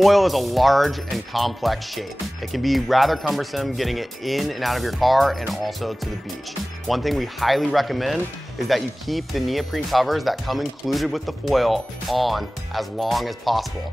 Foil is a large and complex shape. It can be rather cumbersome getting it in and out of your car and also to the beach. One thing we highly recommend is that you keep the neoprene covers that come included with the foil on as long as possible.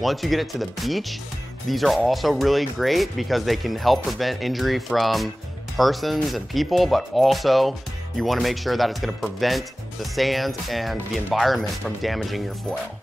Once you get it to the beach, these are also really great because they can help prevent injury from persons and people, but also you wanna make sure that it's gonna prevent the sands and the environment from damaging your foil.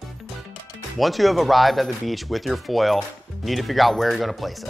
Once you have arrived at the beach with your foil, you need to figure out where you're gonna place it.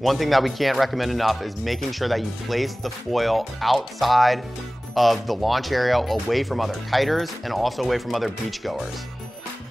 One thing that we can't recommend enough is making sure that you place the foil outside of the launch area away from other kiters and also away from other beachgoers.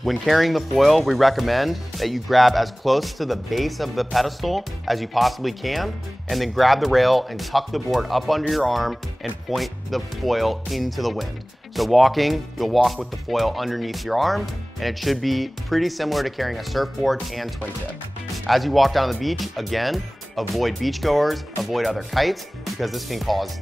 When carrying the foil, we recommend that you grab as close to the base of the pedestal as you possibly can, and then grab the rail and tuck the board up under your arm and point the foil into the wind. So walking, you'll walk with the foil underneath your arm, and it should be pretty similar to carrying a surfboard and twin tip. As you walk down the beach, again, avoid beachgoers, avoid other kites, because this can cause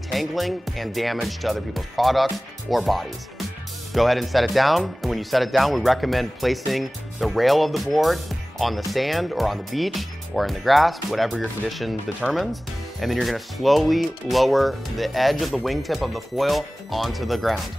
tangling and damage to other people's products or bodies. Go ahead and set it down. And when you set it down, we recommend placing the rail of the board on the sand or on the beach or in the grass, whatever your condition determines. And then you're gonna slowly lower the edge of the wingtip of the foil onto the ground.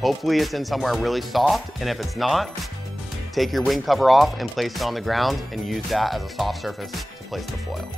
Hopefully it's in somewhere really soft, and if it's not, take your wing cover off and place it on the ground and use that as a soft surface to place the foil.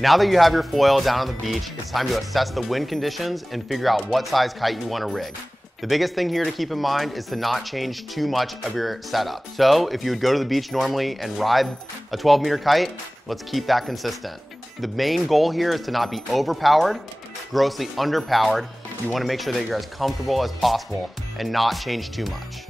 Now that you have your foil down on the beach, it's time to assess the wind conditions and figure out what size kite you wanna rig. The biggest thing here to keep in mind is to not change too much of your setup. So if you would go to the beach normally and ride a 12 meter kite, let's keep that consistent. The main goal here is to not be overpowered, grossly underpowered. You wanna make sure that you're as comfortable as possible and not change too much.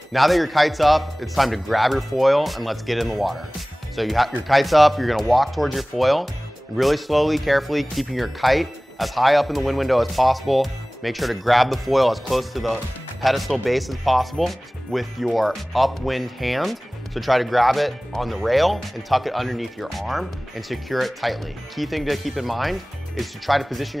Now that your kite's up, it's time to grab your foil and let's get in the water. So you have your kite's up, you're gonna walk towards your foil, really slowly, carefully, keeping your kite as high up in the wind window as possible, Make sure to grab the foil as close to the pedestal base as possible with your upwind hand. So try to grab it on the rail and tuck it underneath your arm and secure it tightly. Key thing to keep in mind is to try to position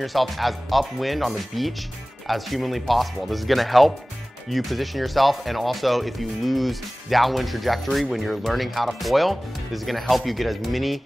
yourself as upwind on the beach as humanly possible. This is gonna help you position yourself and also if you lose downwind trajectory when you're learning how to foil, this is gonna help you get as many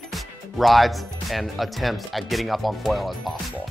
rides and attempts at getting up on foil as possible.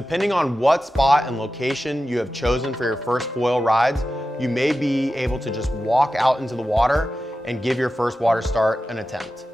Depending on what spot and location you have chosen for your first foil rides, you may be able to just walk out into the water and give your first water start an attempt.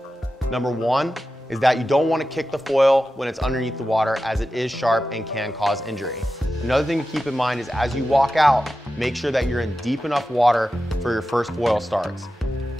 Number one is that you don't want to kick the foil when it's underneath the water as it is sharp and can cause injury. Another thing to keep in mind is as you walk out, make sure that you're in deep enough water for your first foil starts.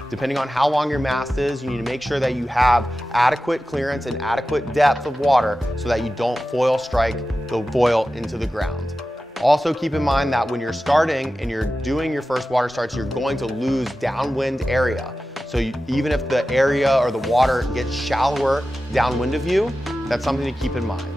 Depending on how long your mast is, you need to make sure that you have adequate clearance and adequate depth of water so that you don't foil strike the foil into the ground. Also keep in mind that when you're starting and you're doing your first water starts, you're going to lose downwind area. So you, even if the area or the water gets shallower downwind of you, that's something to keep in mind.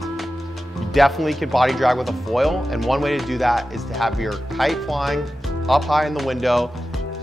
You definitely can body drag with a foil, and one way to do that is to have your kite flying up high in the window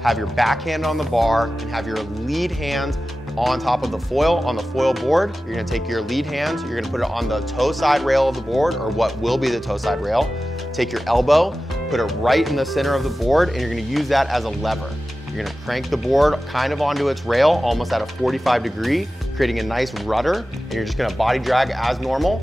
have your backhand on the bar, and have your lead hand on top of the foil on the foil board. You're gonna take your lead hand, you're gonna put it on the toe side rail of the board, or what will be the toe side rail. Take your elbow, put it right in the center of the board, and you're gonna use that as a lever. You're gonna crank the board kind of onto its rail, almost at a 45 degree, creating a nice rudder, and you're just gonna body drag as normal.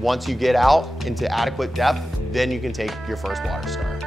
Once you get out into adequate depth, then you can take your first water start.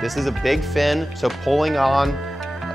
This is a big fin, so pulling on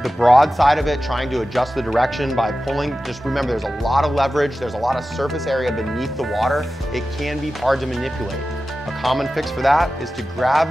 the broad side of it, trying to adjust the direction by pulling, just remember there's a lot of leverage, there's a lot of surface area beneath the water. It can be hard to manipulate. A common fix for that is to grab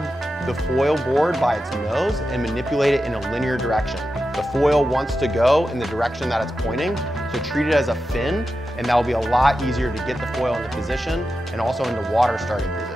the foil board by its nose and manipulate it in a linear direction. The foil wants to go in the direction that it's pointing, so treat it as a fin, and that will be a lot easier to get the foil into position and also into water starting position.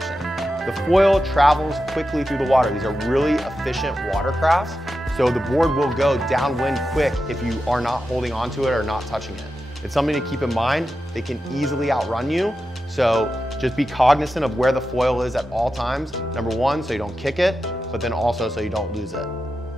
The foil travels quickly through the water. These are really efficient watercrafts. So the board will go downwind quick if you are not holding onto it or not touching it. It's something to keep in mind. They can easily outrun you. So just be cognizant of where the foil is at all times. Number one, so you don't kick it, but then also so you don't lose it.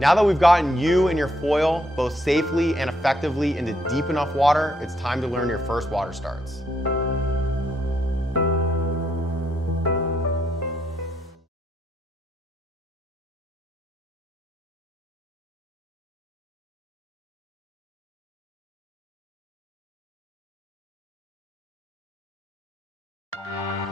Now that we've gotten you and your foil both safely and effectively into deep enough water, it's time to learn your first water starts.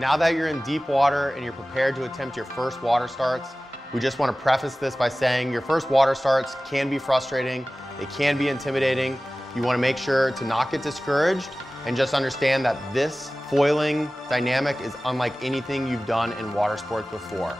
Now that you're in deep water and you're prepared to attempt your first water starts, we just want to preface this by saying your first water starts can be frustrating, they can be intimidating. You want to make sure to not get discouraged and just understand that this foiling dynamic is unlike anything you've done in water sports before.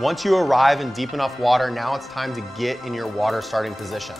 Once you arrive in deep enough water, now it's time to get in your water starting position.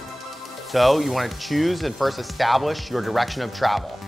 So you want to choose and first establish your direction of travel.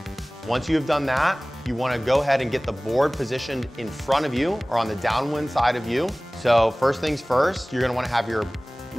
Once you have done that, you wanna go ahead and get the board positioned in front of you or on the downwind side of you. So first things first, you're gonna wanna have your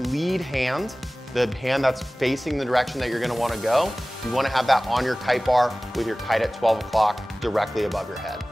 lead hand, the hand that's facing the direction that you're gonna wanna go. You wanna have that on your kite bar with your kite at 12 o'clock directly above your head.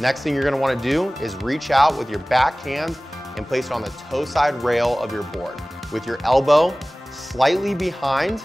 Next thing you're gonna wanna do is reach out with your back hand and place it on the toe side rail of your board with your elbow slightly behind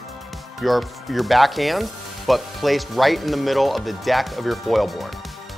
your, your backhand but placed right in the middle of the deck of your foil board.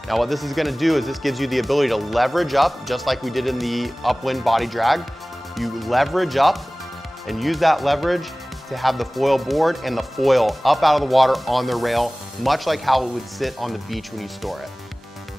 Now what this is gonna do is this gives you the ability to leverage up, just like we did in the upwind body drag. You leverage up and use that leverage to have the foil board and the foil up out of the water on the rail, much like how it would sit on the beach when you store it.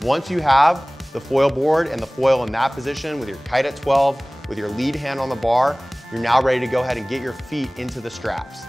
Once you have the foil board and the foil in that position with your kite at 12, with your lead hand on the bar, you're now ready to go ahead and get your feet into the straps.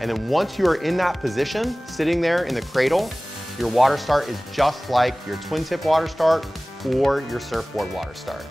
And then once you are in that position, sitting there in the cradle, your water start is just like your twin tip water start or your surfboard water start.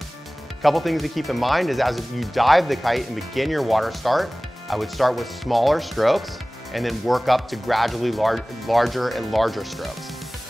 A couple things to keep in mind is as you dive the kite and begin your water start, I would start with smaller strokes and then work up to gradually lar larger and larger strokes.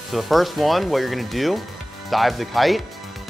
So the first one, what you're gonna do, dive the kite,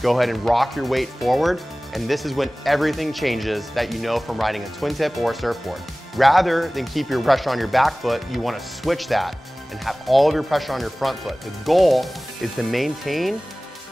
go ahead and rock your weight forward, and this is when everything changes that you know from riding a twin tip or a surfboard. Rather than keep your pressure on your back foot, you wanna switch that and have all of your pressure on your front foot. The goal is to maintain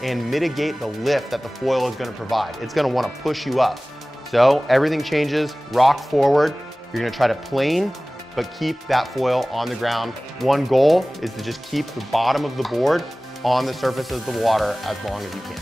and mitigate the lift that the foil is gonna provide. It's gonna wanna push you up. So everything changes, rock forward. You're gonna try to plane, but keep that foil on the ground. One goal is to just keep the bottom of the board on the surface of the water as long as you can.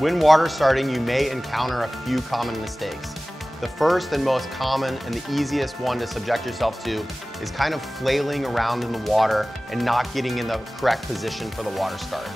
When water starting, you may encounter a few common mistakes. The first and most common and the easiest one to subject yourself to is kind of flailing around in the water and not getting in the correct position for the water start.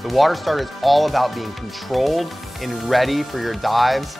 The water start is all about being controlled and ready for your dives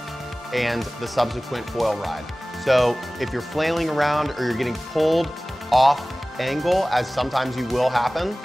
and the subsequent foil ride. So if you're flailing around or you're getting pulled off angle, as sometimes you will happen,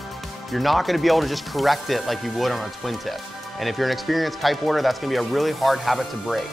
you're not gonna be able to just correct it like you would on a twin tip. And if you're an experienced kiteboarder, that's gonna be a really hard habit to break.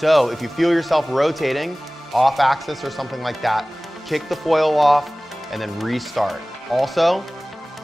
So if you feel yourself rotating off axis or something like that, kick the foil off and then restart. Also,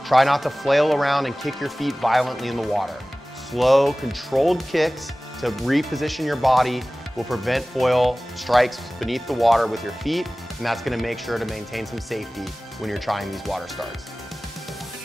try not to flail around and kick your feet violently in the water. Slow, controlled kicks to reposition your body will prevent foil strikes beneath the water with your feet, and that's gonna make sure to maintain some safety when you're trying these water starts.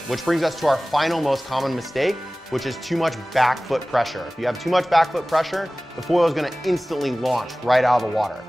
Which brings us to our final most common mistake, which is too much back foot pressure. If you have too much back foot pressure, the foil is gonna instantly launch right out of the water.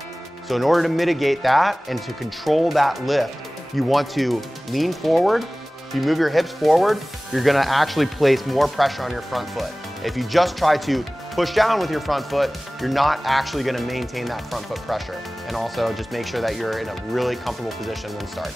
So in order to mitigate that and to control that lift, you want to lean forward. If you move your hips forward, you're gonna actually place more pressure on your front foot. If you just try to push down with your front foot, you're not actually gonna maintain that front foot pressure. And also just make sure that you're in a really comfortable position when starting.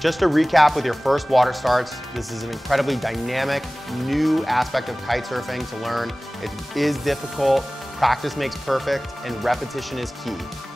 Just to recap with your first water starts, this is an incredibly dynamic, new aspect of kite surfing to learn. It is difficult, practice makes perfect, and repetition is key.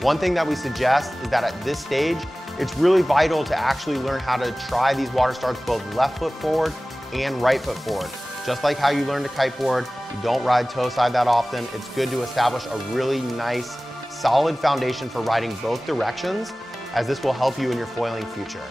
One thing that we suggest is that at this stage, it's really vital to actually learn how to try these water starts both left foot forward and right foot forward. Just like how you learn to kiteboard, you don't ride toe side that often, it's good to establish a really nice, solid foundation for riding both directions, as this will help you in your foiling future.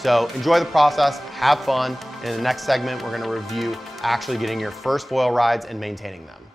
So enjoy the process, have fun. In the next segment, we're gonna review actually getting your first foil rides and maintaining them.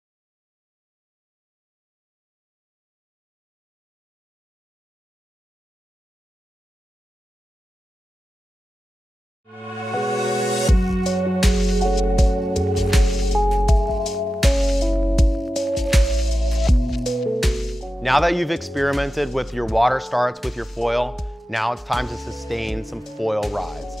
Now that you've experimented with your water starts with your foil, now it's time to sustain some foil rides.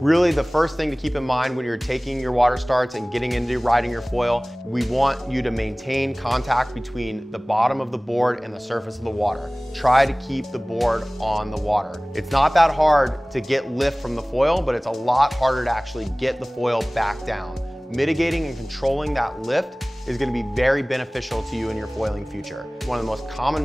Really the first thing to keep in mind when you're taking your water starts and getting into riding your foil, we want you to maintain contact between the bottom of the board and the surface of the water. Try to keep the board on the water. It's not that hard to get lift from the foil, but it's a lot harder to actually get the foil back down. Mitigating and controlling that lift is gonna be very beneficial to you in your foiling future. One of the most common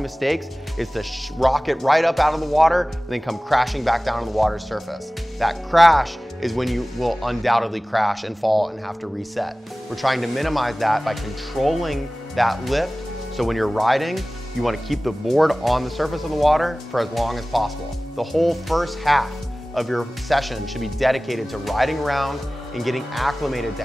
mistakes is to rocket right up out of the water and then come crashing back down to the water's surface. That crash is when you will undoubtedly crash and fall and have to reset. We're trying to minimize that by controlling that lift. So when you're riding, you wanna keep the board on the surface of the water for as long as possible. The whole first half of your session should be dedicated to riding around and getting acclimated to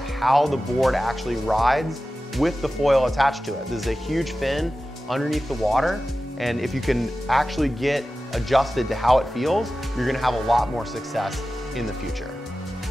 how the board actually rides with the foil attached to it. This is a huge fin underneath the water, and if you can actually get adjusted to how it feels, you're gonna have a lot more success in the future.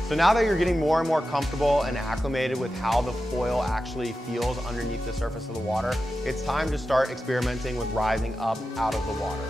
So now that you're getting more and more comfortable and acclimated with how the foil actually feels underneath the surface of the water, it's time to start experimenting with rising up out of the water.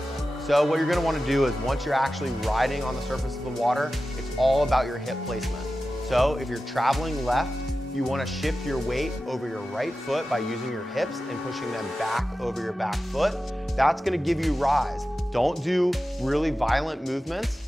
So what you're gonna wanna do is once you're actually riding on the surface of the water, it's all about your hip placement. So if you're traveling left, you wanna shift your weight over your right foot by using your hips and pushing them back over your back foot. That's gonna give you rise. Don't do really violent movements.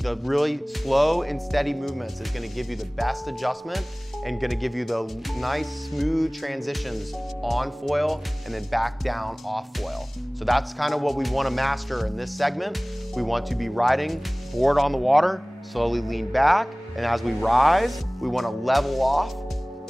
The really slow and steady movements is gonna give you the best adjustment and gonna give you the nice smooth transitions on foil and then back down off foil. So that's kind of what we wanna master in this segment. We want to be riding board on the water, slowly lean back, and as we rise, we wanna level off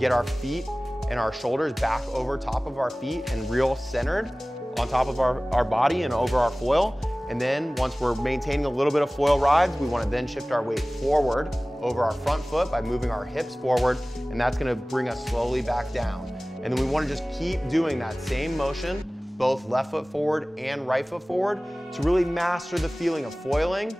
get our feet and our shoulders back over top of our feet and real centered on top of our, our body and over our foil. And then once we're maintaining a little bit of foil rides, we wanna then shift our weight forward over our front foot by moving our hips forward, and that's gonna bring us slowly back down. And then we wanna just keep doing that same motion, both left foot forward and right foot forward, to really master the feeling of foiling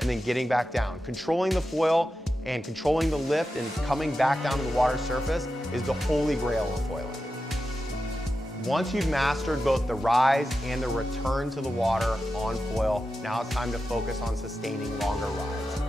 and then getting back down. Controlling the foil and controlling the lift and coming back down to the water surface is the holy grail of foiling. Once you've mastered both the rise and the return to the water on foil, now it's time to focus on sustaining longer rides.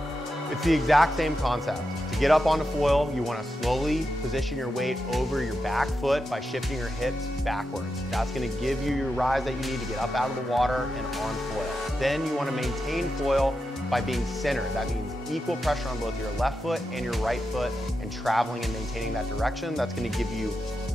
It's the exact same concept. To get up onto foil, you want to slowly position your weight over your back foot by shifting your hips backwards. That's going to give you your rise that you need to get up out of the water and on foil. Then you want to maintain foil by being centered. That means equal pressure on both your left foot and your right foot and traveling and maintaining that direction. That's gonna give you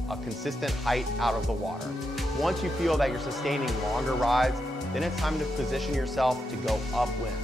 a consistent height out of the water. Once you feel that you're sustaining longer rides, then it's time to position yourself to go upwind.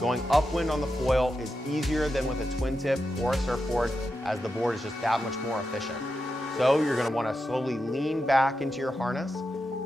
Going upwind on the foil is easier than with a twin tip or a surfboard as the board is just that much more efficient. So you're gonna wanna slowly lean back into your harness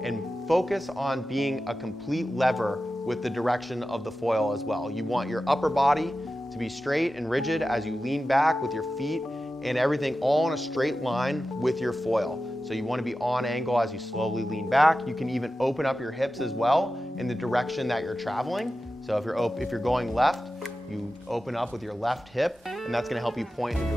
and focus on being a complete lever with the direction of the foil as well. You want your upper body to be straight and rigid as you lean back with your feet and everything all in a straight line with your foil. So you wanna be on angle as you slowly lean back. You can even open up your hips as well in the direction that you're traveling. So if you're, if you're going left, you open up with your left hip and that's gonna help you point in the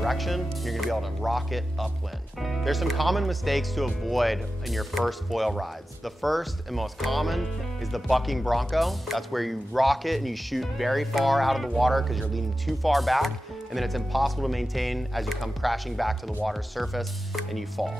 direction. You're gonna be able to rock it upwind. There's some common mistakes to avoid in your first foil rides. The first and most common is the bucking bronco. That's where you rock it and you shoot very far out of the water because you're leaning too far back and then it's impossible to maintain as you come crashing back to the water's surface and you fall.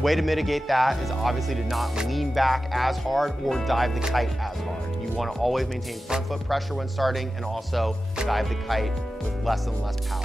Way to mitigate that is obviously to not lean back as hard or dive the kite as hard. You want to always maintain front foot pressure when starting and also dive the kite with less and less power.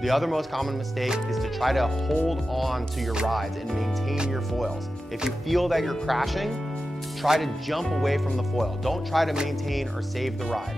The other most common mistake is to try to hold on to your rides and maintain your foils. If you feel that you're crashing, try to jump away from the foil. Don't try to maintain or save the ride.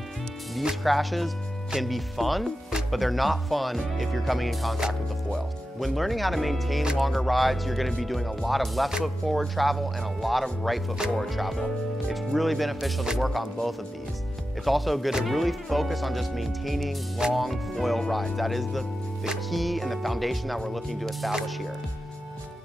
These crashes can be fun, but they're not fun if you're coming in contact with the foil. When learning how to maintain longer rides, you're gonna be doing a lot of left foot forward travel and a lot of right foot forward travel. It's really beneficial to work on both of these. It's also good to really focus on just maintaining long foil rides. That is the, the key and the foundation that we're looking to establish here.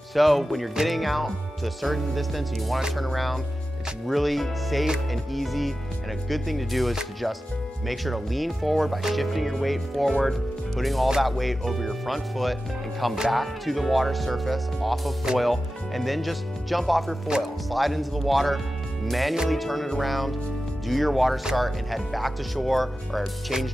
So when you're getting out to a certain distance and you wanna turn around, It's really safe and easy, and a good thing to do is to just make sure to lean forward by shifting your weight forward, putting all that weight over your front foot, and come back to the water surface off of foil, and then just jump off your foil. Slide into the water, manually turn it around, do your water start, and head back to shore or change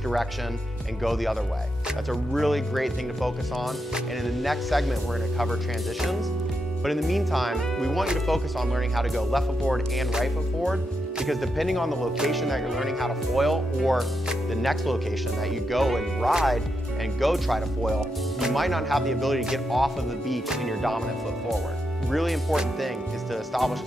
direction and go the other way. That's a really great thing to focus on. And in the next segment, we're gonna cover transitions. But in the meantime, we want you to focus on learning how to go left foot forward and right foot forward because depending on the location that you're learning how to foil or the next location that you go and ride and go try to foil, you might not have the ability to get off of the beach in your dominant foot forward. Really important thing is to establish a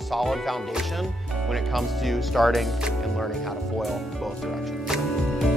solid foundation when it comes to starting and learning how to foil both directions.